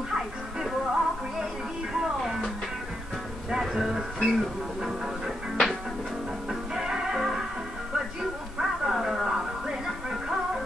we're all created equal. That's us too. But you will probably not recall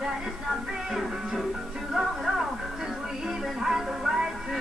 that it's not been too, long at all since we even had the right to.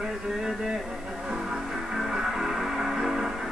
President.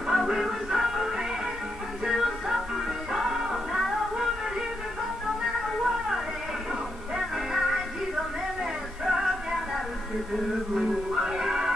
Oh, we were suffering until suffrage. A woman can no matter what. And the 19th Amendment struck down rule. And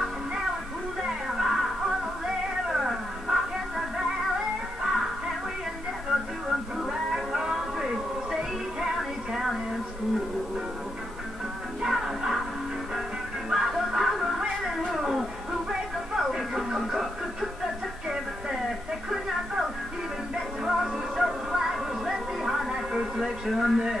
that first election day.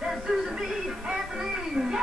Then Susan B. Anthony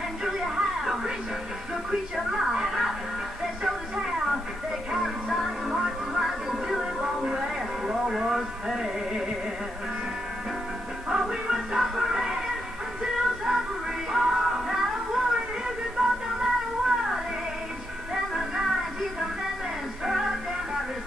and Julia Howe, Lucretia Mott, they showed us how signs and marched and lines until it long war was paid.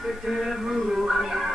Africa move.